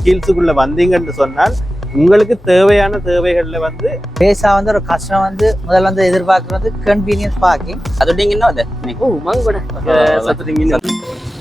ஸ்கில்ஸுக்குள்ளே வந்தீங்கன்னு சொன்னால் உங்களுக்கு தேவையான தேவைகளில் வந்து பேசா வந்து ஒரு கஷ்டம் வந்து முதல்ல வந்து எதிர்பார்க்கறது கன்வீனியன்ஸ் பார்க்கிங் அது நீங்கன்னா அது ஓ மங்கூட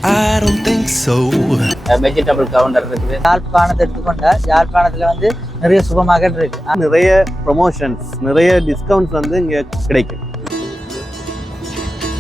I don't think vegetable counter இருக்குது. யாழ்ப்பாணத்தை எடுத்துக்கொண்டா யாழ்ப்பாணத்தில் வந்து நிறைய சூப்பர் மார்க்கெட் இருக்கு. நிறைய ப்ரொமோஷன்ஸ் நிறைய டிஸ்கவுண்ட்ஸ் வந்து இங்கே கிடைக்கும்.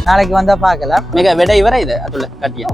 நாளைக்கு வந்தா பார்க்கலாம். மிக விட இவர இது அதுல கட்டியா.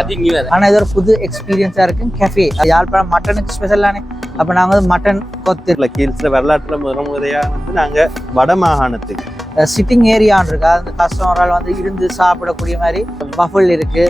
அதிகம் இவர ஆனா இது ஒரு புது எக்ஸ்பீரியன்ஸா இருக்கு. கஃபே யாழ்ப்பாணம் மட்டனுக்கு ஸ்பெஷலானே அப்ப நாங்க வந்து மட்டன் கொத்து. இல்ல கீழ்ஸ்ல வரலாற்றுல முதல் முறையா வந்து நாங்க வட மாகாணத்துக்கு சிட்டிங் ஏரியான் இருக்கா. அந்த கஸ்டமரால் வந்து இருந்து சாப்பிடக்கூடிய மாதிரி பஃபல் இருக்கு.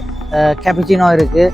கேபிச்சினோ இருக்கு.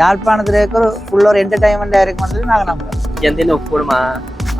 யாழ்ப்பாணத்தில் இருக்கிற ஃபுல்லாக ஒரு என்டர்டைன்மெண்ட் இருக்குன்னு சொல்லி நாங்கள் நம்புகிறோம் எந்த ஒக்கூடுமா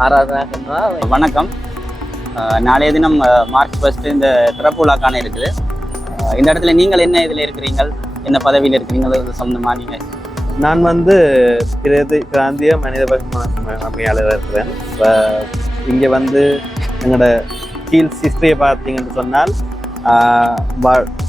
ஆராதனா வணக்கம். நாளைய தினம் மார்ச் ஃபர்ஸ்ட் இந்த திறப்பு விழாக்கான இருக்குது. இந்த இடத்துல நீங்கள் என்ன இதில் இருக்கிறீங்கள்? என்ன பதவியில் இருக்கிறீங்க அது சம்பந்தமா நீங்க நான் வந்து பிரதி பிராந்திய மனித அமையாளராக இருக்கிறேன். இப்போ இங்கே வந்து எங்களோட ஹீல்ஸ் ஹிஸ்டரியை பார்த்தீங்கன்னு சொன்னால்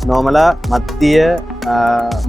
நார்மலாக மத்திய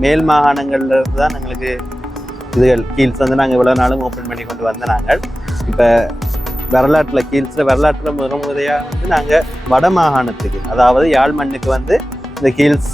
மேல் மாகாணங்கள்ல இருந்து தான் எங்களுக்கு இதுகள் ஹீல்ஸ் வந்து நாங்கள் இவ்வளோ நாளும் ஓப்பன் பண்ணி கொண்டு வந்த நாங்கள். இப்போ வரலாற்றில் கீழ்ஸில் வரலாற்றில் முதல் முறையாக வந்து நாங்கள் வட மாகாணத்துக்கு அதாவது யாழ் மண்ணுக்கு வந்து இந்த கீழ்ஸ்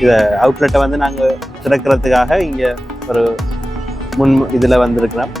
இதை அவுட்லெட்டை வந்து நாங்கள் திறக்கிறதுக்காக இங்கே ஒரு முன் இதில் வந்திருக்கிறோம்.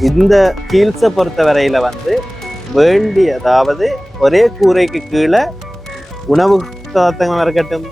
இந்த ஹீல்ஸை பொறுத்த வரையில் வந்து வேண்டிய அதாவது ஒரே கூரைக்கு கீழே உணவு பதார்த்தங்களாக இருக்கட்டும்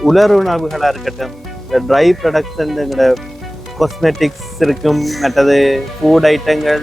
உலர் உணவுகளாக இருக்கட்டும் இந்த ட்ரை ப்ரொடக்ட்ஸுங்கிற கொஸ்மெட்டிக்ஸ் இருக்கும் மற்றது ஃபுட் ஐட்டங்கள்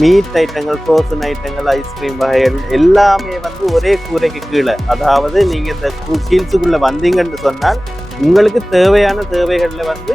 மீட் ஐட்டங்கள் ஃப்ரோசன் ஐட்டங்கள் ஐஸ்கிரீம் வகைகள் எல்லாமே வந்து ஒரே கூரைக்கு கீழே. அதாவது நீங்கள் இந்த ஹீல்ஸுக்குள்ளே வந்தீங்கன்னு சொன்னால் உங்களுக்கு தேவையான தேவைகளில் வந்து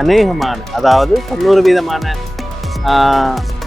அநேகமான அதாவது தொண்ணூறு வீதமான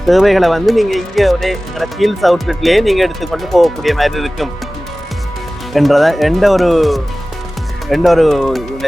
தேவைகளை வந்து நீங்கள் இங்கே ஒரே எங்களோட கீழ்ஸ் அவுட்லெட்லேயே நீங்கள் எடுத்துக்கொண்டு போகக்கூடிய மாதிரி இருக்கும். என்றத எந்த ஒரு எந்த ஒரு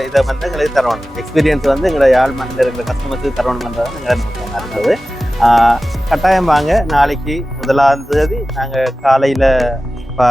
இதை வந்து எங்களுக்கு தரணும். எக்ஸ்பீரியன்ஸ் வந்து எங்களை யாழ் மண்ணில் இருக்கிற கஸ்டமர்ஸுக்கு தரணுன்றதை எங்களை நோக்கமாக இருந்தது கட்டாயம் வாங்க. நாளைக்கு முதலாம் தேதி நாங்கள் காலையில் ப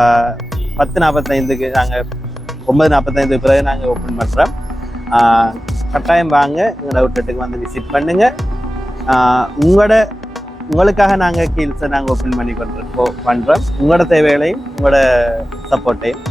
பத்து நாற்பத்தைந்துக்கு நாங்கள் ஒன்பது நாற்பத்தைந்து பிறகு நாங்கள் ஓப்பன் பண்ணுறோம் கட்டாயம் வாங்க. எங்களோட அவுட்லெட்டுக்கு வந்து விசிட் பண்ணுங்கள் உங்களோட உங்களுக்காக நாங்கள் கீழ்ஸை நாங்கள் ஓப்பன் பண்ணி பண்ணுறோம் பண்ணுறோம் உங்களோட தேவைகளையும் உங்களோட சப்போர்ட்டையும்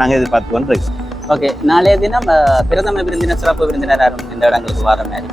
நாங்கள் எதிர்பார்த்து கொண்டு இருக்கோம் ஓகே நாளைய தினம் பிரதம விருந்தினர் சிறப்பு விருந்தினர் யாரும் இந்த இடங்களுக்கு வர மாதிரி?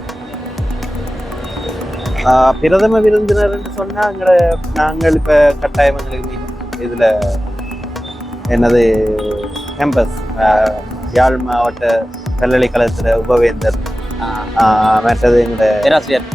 பிரதம விருந்தினர்னு சொன்னா எங்களை நாங்கள் இப்ப கட்டாயம் எங்களுக்கு இதுல என்னது கேம்பஸ் யாழ் மாவட்ட பல்கலைக்கழகத்துல உபவேந்தர் மற்றது எங்களோட பேராசிரியர்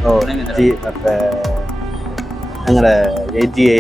மற்ற எங்களோட ஏஜிஏ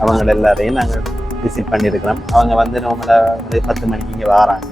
அவங்க எல்லாரையும் நாங்கள் விசிட் பண்ணியிருக்கிறோம். அவங்க வந்து நார்மலாக பத்து மணிக்கு இங்கே வராங்க.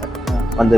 வந்து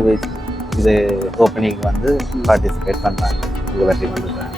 இது ஓப்பனிங் வந்து பார்ட்டிசிபேட் பண்ணுறாங்க இது பற்றி வந்துருக்காங்க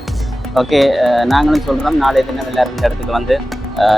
ஓகே நாங்களும் சொல்கிறோம் நாளைய தினம் எல்லாரும் இந்த இடத்துக்கு வந்து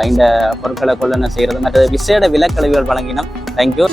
இந்த பொருட்களை கொள்ளணும் செய்கிறது மற்றது விசேட விலக்கழிவுகள் வழங்கினோம். தேங்க்யூ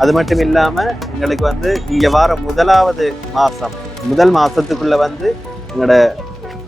அது மட்டும் இல்லாம எங்களுக்கு வந்து இங்க வார முதலாவது மாசம் முதல் மாசத்துக்குள்ள வந்து எங்களோட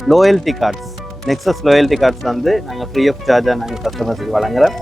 loyalty cards Nexus loyalty cards வந்து நாங்கள் ஃப்ரீ ஆஃப் சார்ஜாக நாங்கள் கஸ்டமர்ஸுக்கு வழங்குறோம்.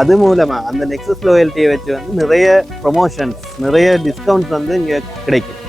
அது மூலமா அந்த நெக்ஸஸ் லோயல்ட்டியை வச்சு வந்து நிறைய ப்ரொமோஷன்ஸ் நிறைய டிஸ்கவுண்ட்ஸ் வந்து இங்கே கிடைக்கும்.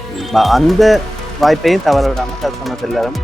அந்த வாய்ப்பையும் தவற விடாமல் கஸ்டமர்ஸ் எல்லாரும்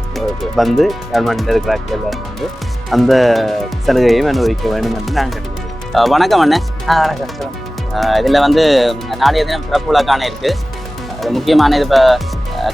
வந்து கவர்மெண்ட்டில் இருக்கிற எல்லாரும் வந்து அந்த சலுகையும் அனுபவிக்க வேண்டும் என்று நாங்கள் கேட்டுக்கிறோம் வணக்கம் அண்ணன் வணக்கம் இதில் வந்து நாளைய தினம் பிறப்பு விழா காண இருக்கு. அது முக்கியமான இது இப்போ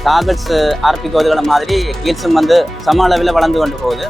கார்பெட்ஸ் ஆர்பி கோதுகளை மாதிரி கீழ்ஸும் வந்து சம அளவில் வளர்ந்து கொண்டு போகுது.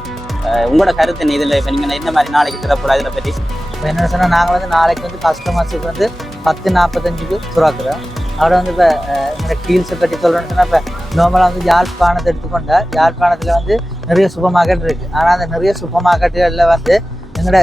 உங்களோட கருத்து என்ன? இதில் இப்போ நீங்கள் என்ன மாதிரி நாளைக்கு திறப்பு இதில் பற்றி இப்போ என்ன சொன்னால் நாங்கள் வந்து நாளைக்கு வந்து கஸ்டமர்ஸுக்கு வந்து பத்து நாற்பத்தஞ்சுக்கு துறக்குறோம். அவரை வந்து இப்போ என்னோடய டீல்ஸை பற்றி சொல்கிறேன்னு சொன்னால் இப்போ நார்மலாக வந்து யாழ்ப்பாணத்தை எடுத்துக்கொண்டால் யாழ்ப்பாணத்தில் வந்து நிறைய சூப்பர் மார்க்கெட் இருக்குது ஆனால் அந்த நிறைய சூப்பர் மார்க்கெட்டுகளில் வந்து எங்களோட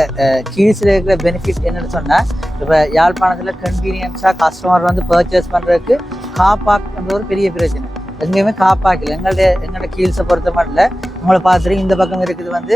கீழ்ஸில் இருக்கிற பெனிஃபிட் என்னென்னு சொன்னால் இப்போ யாழ்ப்பாணத்தில் கன்வீனியன்ஸாக கஸ்டமர் வந்து பர்ச்சேஸ் பண்ணுறதுக்கு காப்பாக்ன்ற ஒரு பெரிய பிரச்சனை. எங்கேயுமே காப்பாக்கல. எங்களுடைய எங்களோட கீழ்ஸை பொறுத்த மட்டும் இல்லை உங்களை பார்த்துட்டு இந்த பக்கம் இருக்குது வந்து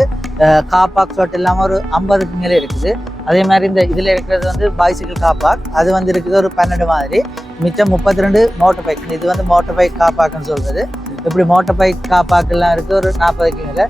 காப்பாக் ஷாட் இல்லாமல் ஒரு ஐம்பதுக்கு மேலே இருக்குது. அதே மாதிரி இந்த இதில் இருக்கிறது வந்து பைசிக்கிள் காப்பாக். அது வந்து இருக்குது ஒரு பன்னெண்டு மாதிரி. மிச்சம் முப்பத்தி ரெண்டு மோட்டர் பைக் இது வந்து மோட்டர் பைக் காப்பாக்குன்னு சொல்கிறது இப்படி மோட்டர் பைக் காப்பாக்கெல்லாம் இருக்குது ஒரு நாற்பதுக்கு மேலே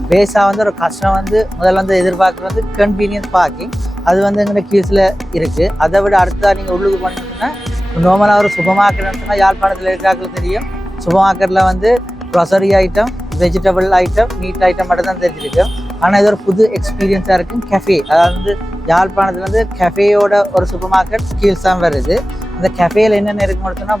பேஸாக வந்து ஒரு கஷ்டம் வந்து முதல்ல வந்து எதிர்பார்க்குறது வந்து கன்வீனியன்ஸ் பார்க்கிங் அது வந்து எங்களோட கீழ்ஸில் இருக்குது அதை விட அடுத்ததாக நீங்கள் உள்ளுக்கு போனீங்கன்னா நோமலாக ஒரு சூப்பர் மார்க்கெட்னு சொன்னால் யாழ்ப்பாணத்தில் இருக்கிறாங்களுக்கு தெரியும். சூப்பர் மார்க்கெட்டில் வந்து grocery item vegetable item meat item மட்டும் தான் தெரிஞ்சிருக்கும் ஆனால் இது ஒரு புது எக்ஸ்பீரியன்ஸாக இருக்கும் கெஃபே அதாவது வந்து யாழ்ப்பாணத்துலேருந்து கெஃபேயோட ஒரு சூப்பர் மார்க்கெட் ஸ்கீல்ஸ் தான் வருது. அந்த கெஃபேயில் என்னென்ன இருக்குன்னு சொன்னால்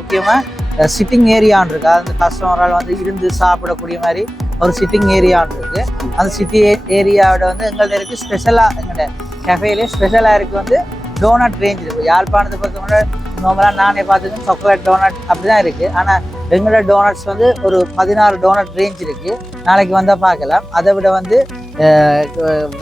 முக்கியமாக சிட்டிங் ஏரியான் இருக்குது அது அந்த கஸ்டமரால் வந்து இருந்து சாப்பிடக்கூடிய மாதிரி ஒரு சிட்டிங் ஏரியான்னு இருக்குது அந்த சிட்டி ஏரியாவோட வந்து எங்கள்கிட்ட இருக்குது ஸ்பெஷலாக எங்கள்கிட்ட கெஃபேலே ஸ்பெஷலாக இருக்குது வந்து டோனட் ரேஞ்ச் இருக்கு. யாழ்ப்பாணத்தை பொறுத்தவரை நார்மலாக நானே பார்த்துக்கேன் சாக்லேட் டோனட் அப்படி தான் இருக்குது ஆனால் எங்களோட டோனட்ஸ் வந்து ஒரு பதினாறு டோனட் ரேஞ்ச் இருக்குது நாளைக்கு வந்தால் பார்க்கலாம். அதை விட வந்து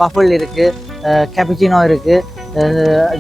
வஃபுல் இருக்குது கேபிச்சினோ இருக்குது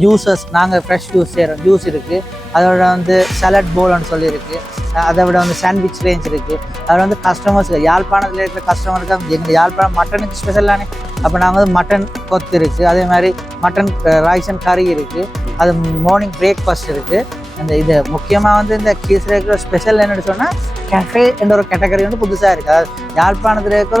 ஜூஸஸ் நாங்கள் ஃப்ரெஷ் ஜூஸ் செய்கிறோம் ஜூஸ் இருக்குது அதோட வந்து சலட் போல்னு சொல்லியிருக்கு. அதை விட வந்து சாண்ட்விச் ரேஞ்ச் இருக்குது அதில் வந்து கஸ்டமர்ஸ் யாழ்ப்பாணத்தில் இருக்கிற கஸ்டமருக்கு எங்கள் யாழ்ப்பாணம் மட்டனுக்கு ஸ்பெஷலானே அப்போ நாங்கள் வந்து மட்டன் கொத்து இருக்குது அதே மாதிரி மட்டன் ராய்ஸ் அண்ட் கறி இருக்குது அது மார்னிங் பிரேக்ஃபாஸ்ட் இருக்குது அந்த இது முக்கியமாக வந்து இந்த கீஸில் இருக்கிற ஸ்பெஷல் என்னென்னு சொன்னால் கஃபே என்ற ஒரு கேட்டகரி வந்து புதுசாக இருக்குது அதாவது யாழ்ப்பாணத்தில் இருக்கிற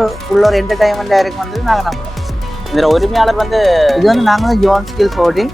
ஃபுல்லாக ஒரு என்டர்டைன்மெண்ட்டாக இருக்கும் வந்து நாங்கள் நம்புகிறோம் இதில் உரிமையாளர் வந்து இது வந்து நாங்கள் ஜோன் ஸ்கில் ஹோர்டிங்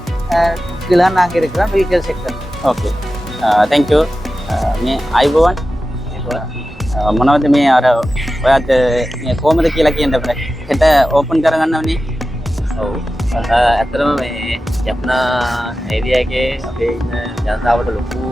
கீழே நாங்கள் இருக்கிறோம் ரீட்டைல் செக்டர் ஓகே தேங்க்யூ මේ අයිබෝවන් මොනවද මේ අර ඔයත් මේ කොහමද කියලා කියන්න බෑ. හෙට ඕපන් කරගන්න ඕනේ ඔව්. ඇත්තටම මේ යප්නා ඒරියා එකේ අපේ ඉන්න ජනතාවට ලොකු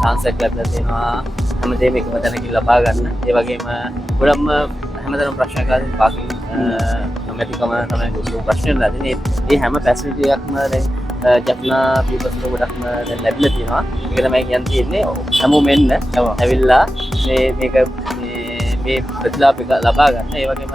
chance එකක් ලැබලා තියෙනවා. හැමදේම එකම තැනකින් ලබා ගන්න. ඒ වගේම ගොඩක්ම හැමදැනම ප්‍රශ්න කරලා පාකින් නොමැතිකම තමයි ගොඩක් ප්‍රශ්න වෙලා තියෙන්නේ. ඒ හැම ෆැසිලිටි එකක්ම දැන් ජපනා පීපසට ගොඩක්ම ලැබිල තියෙනවා. එකතමයි කියන් තියෙන්නේ හැමෝ මෙන්න ඇවිල්ලා මේක මේ ප්‍රතිලාපික ලබා ගන්න. ඒවගේම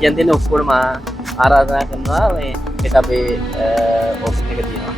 කියන්තින්න ඔක්කොටම ආරාධනා කරනවා මේ අපේ ඔෆ් එක තියෙනවා.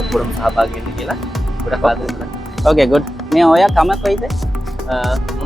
ඔක්කොටම සහභාගන්න කියලා. ගොඩක් පාදන්න ඕකේ ගොඩ් මේ ඔය කමක් වෙයිද?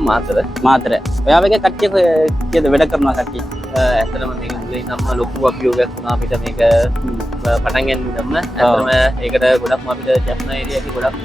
මාතර මාතර ඔයා වගේ කට්ටිය කියද වැඩ කරනවා කට්ටිය ඇතරම මේක මුලින් නම් ලොකු අභියෝගයක් වුණා අපිට මේක පටන් ගැනීමම ඇතරම ඒකට ගොඩක් අපිට ජප්න ඒරියක ගොඩක්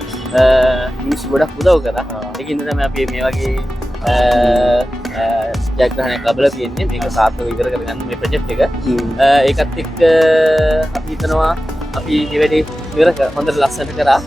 මිනිස්සු ගොඩක් උදව් කරා තමයි අපි මේ වගේ ජයග්‍රහණයක් ලබලා තියෙන්නේ මේක සාර්ථකව ඉවර කරගන්න මේ ප්‍රොජෙක්ට් එක ඒකත් එක්ක අපි හිතනවා අපි ඉවර කර- හොඳට ලස්සනට කරා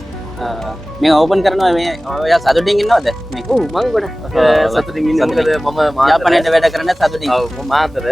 මේ ඕපන් කරනවා මේ ඔයා සතුටින් ඉන්නවද මේ ඔව් මම ගොඩක් සතුටින් ඉන්නවා මොකද මම යාපනයේට වැඩ කරන සතුටින් ඔව් මම මාතර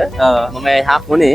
මම එහා කොනේ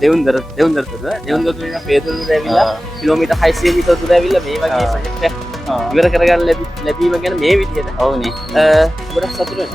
දෙවුන්දර දෙවුන්දර තුර දෙවුන්දර තුර ඉන්න පේදුරු ඇවිල්ලා කිලෝමීටර් 600 මීටර දුර ඇවිල්ලා මේ වගේ ප්‍රොජෙක්ට් එකක් ඉවර කරගන්න ලැබීම ගැන මේ විදිහට ඔව්නේ ගොඩක් සතුටුයි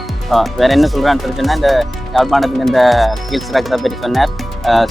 வேற என்ன சொல்றான்னு சொல்லிட்டுன்னா இந்த யாழ்ப்பாணத்துக்கு இந்த ஸ்கில்ஸ் ரேக்கத்தை பற்றி சொன்னார்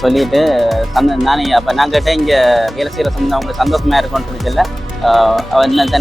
சொல்லிட்டு சந்த நானே அப்போ நான் கேட்டேன் இங்கே வேலை செய்கிற சந்தோஷம் அவங்க சந்தோஷமாக இருக்கும்னு சொல்லி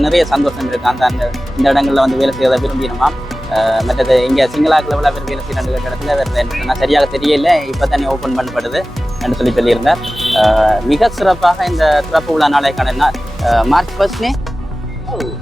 நிறைய சந்தோஷம் இருக்கு அந்த அந்த இந்த இடங்கள்ல வந்து வேலை செய்யறத விரும்பினோமா ஆ, மற்றது இங்கே சிங்களாக்கில் எவ்வளோ பேர் வேலை செய்யணும் கேட்ட இடத்துல வேறு என்ன சரியாக தெரியல இப்போ தானே ஓப்பன் பண்ணப்படுது என்று சொல்லி சொல்லியிருந்தார் ஆ, மிக சிறப்பாக இந்த திறப்பு விழா நாளைக்கான நா- ஆ, மார்ச் ஃபர்ஸ்ட்னே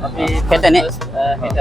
අපි හෙටනේ? හෙට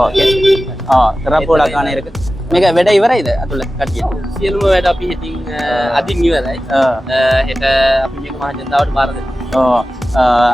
ஓகே ஆ திறப்பு விழாக்கான இருக்கு மிக விட இவரை இது அதுல கட்டியம் සියලුම වැඩ අපි හිතින් අදින් ඉවරයි ஆ අ, හෙට අපි මේක මහ ජනතාවට බාර දෙන්න ஓ, ஆஹ்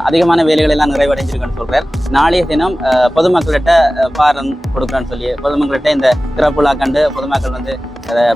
அதிகமான வேலைகள் எல்லாம் நிறைவடைஞ்சிருக்குன்னு சொல்றார் நாளைய தினம் ஆஹ் பொதுமக்கள்கிட்ட ஆஹ் பாரம் கொடுக்குறேன்னு சொல்லி பொதுமக்கள்கிட்ட இந்த திறப்புலா கண்டு பொதுமக்கள் வந்து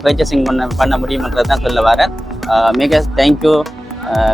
பர்ச்சேசிங் பண்ண பண்ண முடியும்ன்றது தான் சொல்ல வர மிக தேங்க்யூ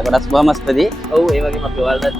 கூட சுபமஸ்பதி ඔව් ඒ වගේම අපි ඔයාලට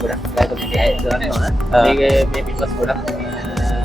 ගොඩක් ලයික මේක කරනවා ආ. මේක මේ පිටස් ගොඩක්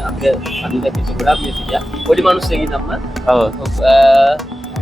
අපිට අනිත් පිටස් ගොඩක් මේ සිටියා පොඩි මිනිස්සෙකින් නම් ஓ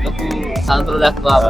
ලොකු සාන්තර දක්වාම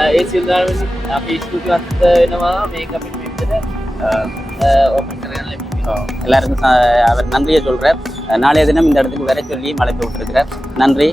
ඒ සිල්දාරවෙන් අපි ස්තුතිවත් වෙනවා මේක අපිට எல்லாருக்கும் அவர் நன்றியை சொல்கிறார் நாளைய தினம் இந்த இடத்துக்கு வர சொல்லி அழைப்பு விட்டுருக்கிறார் நன்றி.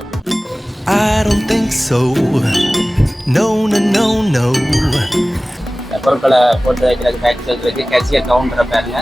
பொருட்களை போட்டு வைக்கிறதுக்கு பேக் சொல்கிறதுக்கு கேஷியர் கவுண்டரை பாருங்க.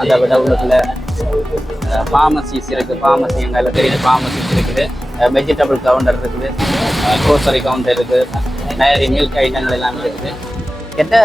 அதை விட உள்ளுக்குள்ள ஃபார்மசிஸ் இருக்குது ஃபார்மசி எங்கள் தெரியுது. ஃபார்மசிஸ் இருக்குது. வெஜிடபிள் கவுண்டர் இருக்குது. க்ரோசரி கவுண்டர் இருக்குது நிறைய மில்க் ஐட்டங்கள் எல்லாமே இருக்குது. கெட்ட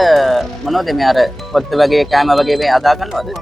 ಮನೋದೆಮ್ಯಾರೆ ಹೊತ್ತು ಬಗೆಯ ಕ್ಯಾಮ ಬಗೆಯ ಅದಾಗನ್ನು ಅದು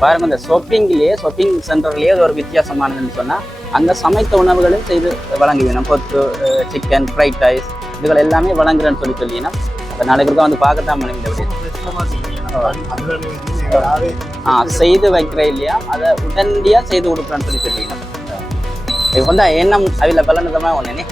பாருங்க இந்த ஷாப்பிங்லேயே ஷாப்பிங் சென்டர்லேயே அது ஒரு வித்தியாசமானதுன்னு சொன்னால் அங்கே சமைத்த உணவுகளும் செய்து வழங்குவேன் பொத்து சிக்கன் ஃப்ரைட் ரைஸ் இதுகள் எல்லாமே வழங்குறேன்னு சொல்லி சொல்லினா இப்போ நாளைக்கு வந்து பார்க்கத்தான் முடியும் ஆ செய்து வைக்கிறேன் இல்லையா? அதை உடனடியாக செய்து கொடுக்குறேன்னு சொல்லி சொல்லினா இது வந்து எண்ணம் அவையில் பலனதமாக ஒன்று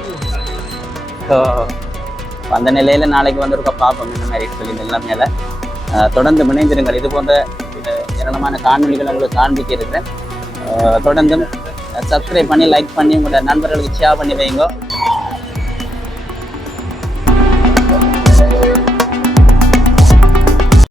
ஸோ அந்த நிலையில் நாளைக்கு வந்திருக்க பார்ப்போம் இந்த மாதிரி சொல்லி மேலே தொடர்ந்து இணைந்திருங்கள். இது போன்ற ஏராளமான காணொலிகள் உங்களுக்கு காண்பிக்க இருக்கிறேன். தொடர்ந்தும் சப்ஸ்கிரைப் பண்ணி லைக் பண்ணி உங்களோட நண்பர்களுக்கு ஷேர் பண்ணி வைங்க.